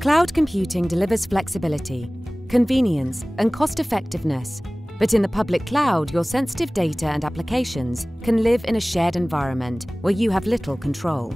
Cloud computing delivers flexibility, convenience, and cost effectiveness. But in the public cloud, your sensitive data and applications can live in a shared environment where you have little control.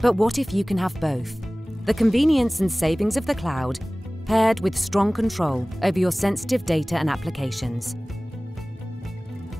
But what if you can have both? The convenience and savings of the cloud, paired with strong control over your sensitive data and applications.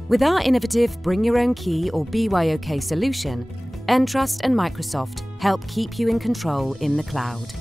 With our innovative Bring Your Own Key or BYOK solution, Entrust and Microsoft help keep you in control in the cloud.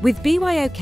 With BYOK,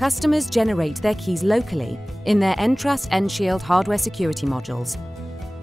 customers generate their keys locally in their Entrust nShield hardware security modules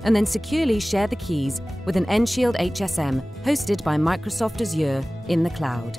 and then securely share the keys with an nShield HSM hosted by Microsoft Azure in the cloud.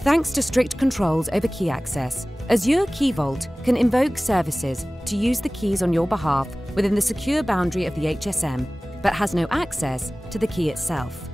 Thanks to strict controls over key access, Azure Key Vault can invoke services to use the keys on your behalf within the secure boundary of the HSM, but has no access to the key itself.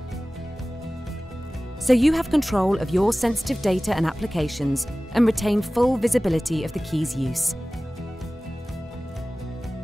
So you have control of your sensitive data and applications and retain full visibility of the key's use.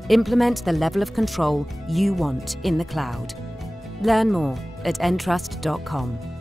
Implement the level of control you want in the cloud. Learn more at entrust.com.